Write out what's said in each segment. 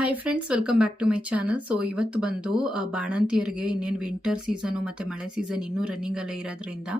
Hi friends welcome back to my channel so ಇವತ್ತು ಬಂದು ಬಾಣಂತಿಯರಿಗೆ ಇನ್ನೇನು ವಿಂಟರ್ ಸೀಸನು ಮತ್ತು ಮಳೆ ಸೀಸನ್ ಇನ್ನೂ ರನ್ನಿಂಗಲ್ಲೇ ಇರೋದ್ರಿಂದ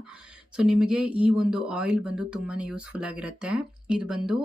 ಸೊ ನಿಮಗೆ ಈ ಒಂದು ಆಯಿಲ್ ಬಂದು ತುಂಬಾ ಯೂಸ್ಫುಲ್ ಆಗಿರುತ್ತೆ. ಇದು ಬಂದು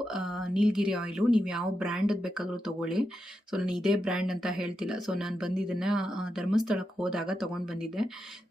ನೀಲಗಿರಿ ಆಯಿಲು ನೀವು ಯಾವ ಬ್ರ್ಯಾಂಡದ್ದು ಬೇಕಾದರೂ ತೊಗೊಳ್ಳಿ. ಸೊ ನಾನು ಇದೇ ಬ್ರ್ಯಾಂಡ್ ಅಂತ ಹೇಳ್ತಿಲ್ಲ. ಸೊ ನಾನು ಬಂದು ಇದನ್ನು ಧರ್ಮಸ್ಥಳಕ್ಕೆ ಹೋದಾಗ ತೊಗೊಂಡು ಬಂದಿದ್ದೆ.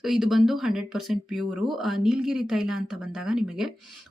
ಸೊ ಇದು ಬಂದು ಹಂಡ್ರೆಡ್ ಪರ್ಸೆಂಟ್ ಪ್ಯೂರು ನೀಲಗಿರಿ ತೈಲ ಅಂತ ಬಂದಾಗ ನಿಮಗೆ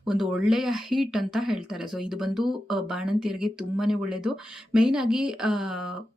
ಒಂದು ಒಳ್ಳೆಯ ಹೀಟ್ ಅಂತ ಹೇಳ್ತಾರೆ. ಸೊ ಇದು ಬಂದು ಬಾಣಂತಿಯರಿಗೆ ತುಂಬಾ ಒಳ್ಳೆಯದು ಮೇಯ್ನಾಗಿ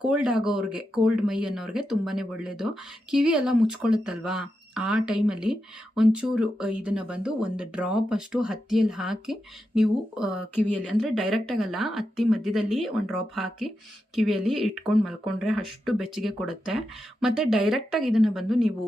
ಕೋಲ್ಡ್ ಆಗೋರಿಗೆ ಕೋಲ್ಡ್ ಮೈ ಅನ್ನೋರಿಗೆ ತುಂಬಾ ಒಳ್ಳೆಯದು ಕಿವಿ ಎಲ್ಲ ಮುಚ್ಕೊಳ್ಳುತ್ತಲ್ವಾ? ಆ ಟೈಮಲ್ಲಿ ಒಂಚೂರು ಇದನ್ನು ಬಂದು ಒಂದು ಡ್ರಾಪ್ ಅಷ್ಟು ಹತ್ತಿಯಲ್ಲಿ ಹಾಕಿ ನೀವು ಕಿವಿಯಲ್ಲಿ ಅಂದರೆ ಡೈರೆಕ್ಟಾಗಲ್ಲ ಹತ್ತಿ ಮಧ್ಯದಲ್ಲಿ ಒಂದು ಡ್ರಾಪ್ ಹಾಕಿ ಕಿವಿಯಲ್ಲಿ ಇಟ್ಕೊಂಡು ಮಲ್ಕೊಂಡ್ರೆ ಅಷ್ಟು ಬೆಚ್ಚಗೆ ಕೊಡುತ್ತೆ. ಮತ್ತು ಡೈರೆಕ್ಟಾಗಿ ಇದನ್ನು ಬಂದು ನೀವು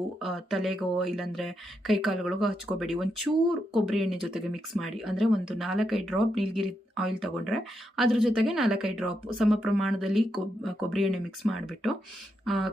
ತಲೆಗೋ ಇಲ್ಲಾಂದರೆ ಕೈಕಾಲುಗಳಿಗೋ ಹಚ್ಕೋಬೇಡಿ. ಒಂಚೂರು ಕೊಬ್ಬರಿ ಎಣ್ಣೆ ಜೊತೆಗೆ ಮಿಕ್ಸ್ ಮಾಡಿ. ಅಂದರೆ ಒಂದು ನಾಲ್ಕೈದು ಡ್ರಾಪ್ ನೀಲಗಿರಿ ಆಯಿಲ್ ತಗೊಂಡ್ರೆ ಅದ್ರ ಜೊತೆಗೆ ನಾಲ್ಕೈದು ಡ್ರಾಪ್ ಸಮ ಪ್ರಮಾಣದಲ್ಲಿ ಕೊಬ್ ಕೊಬ್ಬರಿ ಎಣ್ಣೆ ಮಿಕ್ಸ್ ಮಾಡಿಬಿಟ್ಟು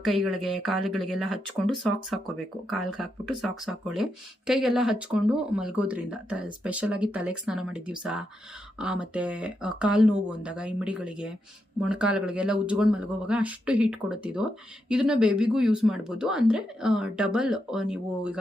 ಕೈಗಳಿಗೆ, ಕಾಲುಗಳಿಗೆಲ್ಲ ಹಚ್ಕೊಂಡು ಸಾಕ್ಸ್ ಹಾಕ್ಕೋಬೇಕು. ಕಾಲ್ಗೆ ಹಾಕ್ಬಿಟ್ಟು ಸಾಕ್ಸ್ ಹಾಕ್ಕೊಳ್ಳಿ. ಕೈಗೆಲ್ಲ ಹಚ್ಕೊಂಡು ಮಲಗೋದ್ರಿಂದ ತ ಸ್ಪೆಷಲಾಗಿ ತಲೆಗೆ ಸ್ನಾನ ಮಾಡಿದ ದಿವಸ ಮತ್ತು ಕಾಲು ನೋವು ಅಂದಾಗ ಮೊಣಕಾಲುಗಳಿಗೆ ಮೊಣಕಾಲುಗಳಿಗೆಲ್ಲ ಉಜ್ಕೊಂಡು ಮಲಗೋವಾಗ ಅಷ್ಟು ಹೀಟ್ ಕೊಡುತ್ತಿದ್ದು ಇದನ್ನು ಬೇಬಿಗೂ ಯೂಸ್ ಮಾಡ್ಬೋದು. ಅಂದರೆ ಡಬಲ್ ನೀವು ಈಗ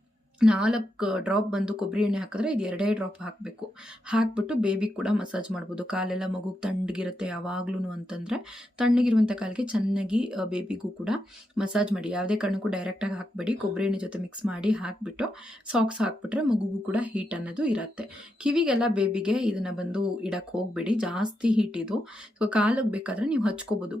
ನಾಲ್ಕು ಡ್ರಾಪ್ ಬಂದು ಕೊಬ್ಬರಿ ಎಣ್ಣೆ ಹಾಕಿದ್ರೆ ಇದು ಎರಡೇ ಡ್ರಾಪ್ ಹಾಕಬೇಕು. ಹಾಕ್ಬಿಟ್ಟು ಬೇಬಿಗೆ ಕೂಡ ಮಸಾಜ್ ಮಾಡ್ಬೋದು. ಕಾಲೆಲ್ಲ ಮಗುಗೆ ತಣ್ಣಗಿರುತ್ತೆ ಯಾವಾಗ್ಲೂ ಅಂತಂದರೆ. ತಣ್ಣಗಿರುವಂಥ ಕಾಲಿಗೆ ಚೆನ್ನಾಗಿ ಬೇಬಿಗೂ ಕೂಡ ಮಸಾಜ್ ಮಾಡಿ. ಯಾವುದೇ ಕಾರಣಕ್ಕೂ ಡೈರೆಕ್ಟಾಗಿ ಹಾಕಬೇಡಿ. ಕೊಬ್ಬರಿ ಎಣ್ಣೆ ಜೊತೆ ಮಿಕ್ಸ್ ಮಾಡಿ ಹಾಕಿಬಿಟ್ಟು ಸಾಕ್ಸ್ ಹಾಕ್ಬಿಟ್ರೆ ಮಗುಗೂ ಕೂಡ ಹೀಟ್ ಅನ್ನೋದು ಇರುತ್ತೆ. ಕಿವಿಗೆಲ್ಲ ಬೇಬಿಗೆ ಇದನ್ನು ಬಂದು ಇಡಕ್ಕೆ ಹೋಗಬೇಡಿ. ಜಾಸ್ತಿ ಹೀಟ್ ಇದು. ಸೊ, ಕಾಲಿಗೆ ಬೇಕಾದರೆ ನೀವು ಹಚ್ಕೋಬೋದು.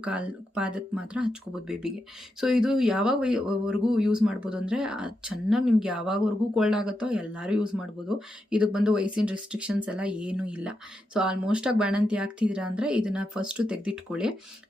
ಕಾಲು ಪಾದಕ್ಕೆ ಮಾತ್ರ ಹಚ್ಕೋಬೋದು ಬೇಬಿಗೆ ಸೊ, ಇದು ಯಾವಾಗ ವರೆಗೂ ಯೂಸ್ ಮಾಡ್ಬೋದು ಅಂದರೆ ಚೆನ್ನಾಗಿ ನಿಮ್ಗೆ ಯಾವಾಗವರೆಗೂ ಕೋಲ್ಡ್ ಆಗುತ್ತೋ ಎಲ್ಲರೂ ಯೂಸ್ ಮಾಡ್ಬೋದು. ಇದಕ್ಕೆ ಬಂದು ವಯಸ್ಸಿನ ರೆಸ್ಟ್ರಿಕ್ಷನ್ಸ್ ಎಲ್ಲ ಏನೂ ಇಲ್ಲ. ಸೊ ಆಲ್ಮೋಸ್ಟಾಗಿ ಬಾಣಂತಿ ಆಗ್ತಿದ್ದೀರಾ ಅಂದರೆ ಇದನ್ನು ಫಸ್ಟು ತೆಗೆದಿಟ್ಕೊಳ್ಳಿ.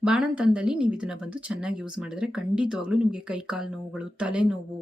ಬಾಣಂತನದಲ್ಲಿ ನೀವು ಇದನ್ನು ಬಂದು ಚೆನ್ನಾಗಿ ಯೂಸ್ ಮಾಡಿದ್ರೆ ಖಂಡಿತವಾಗ್ಲೂ ನಿಮಗೆ ಕೈ ಕಾಲು ನೋವುಗಳು ತಲೆನೋವು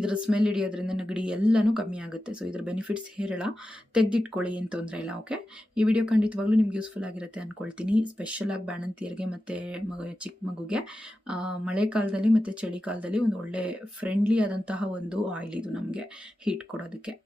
ಇದರ ಸ್ಮೆಲ್ ಹಿಡಿಯೋದ್ರಿಂದ ನೆಗಡಿ ಎಲ್ಲನೂ ಕಮ್ಮಿ ಆಗುತ್ತೆ. ಸೊ ಇದರ ಬೆನಿಫಿಟ್ಸ್ ಹೇರಳ. ತೆಗೆದಿಟ್ಕೊಳ್ಳಿ, ಏನು ತೊಂದರೆ ಇಲ್ಲ ಓಕೆ ಈ ವಿಡಿಯೋ ಖಂಡಿತವಾಗ್ಲೂ ನಿಮ್ಗೆ ಯೂಸ್ಫುಲ್ ಆಗಿರುತ್ತೆ ಅಂದ್ಕೊಳ್ತೀನಿ ಸ್ಪೆಷಲಾಗಿ ಬಾಣಂತಿಯರಿಗೆ ಮತ್ತು ಮಗು ಚಿಕ್ಕ ಮಗುಗೆ ಮಳೆಗಾಲದಲ್ಲಿ ಮತ್ತು ಚಳಿಗಾಲದಲ್ಲಿ ಒಂದು ಒಳ್ಳೆ ಫ್ರೆಂಡ್ಲಿ ಆದಂತಹ ಒಂದು ಆಯಿಲ್ ಇದು ನಮಗೆ. ಹೀಟ್ ಕೊಡೋದಕ್ಕೆ.